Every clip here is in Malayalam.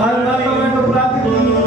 ആത്മാർത്ഥമായിട്ട് പ്രാർത്ഥിക്കുന്നു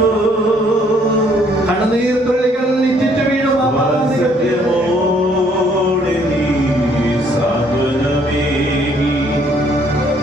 കണ്ണുനീർ തുള്ളികൾ നിറ്റിച്ചു വീഴും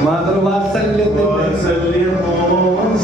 മാതൃവാത്സല്യത്തിന്റെ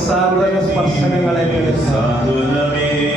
സാധന സ്പർശനങ്ങളെ സാധനമേ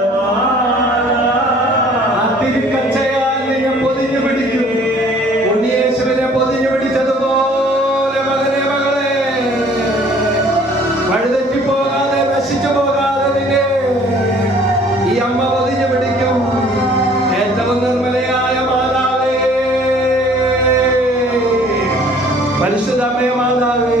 പരിശുദ്ധമേ മാതാവേ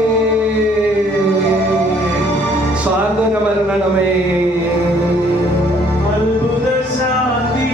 സ്വാതന വരണമേ അത്ഭുത ശാന്തി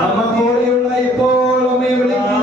അമ്മ കൂടെയുള്ള ഇപ്പോഴും വിളിക്കും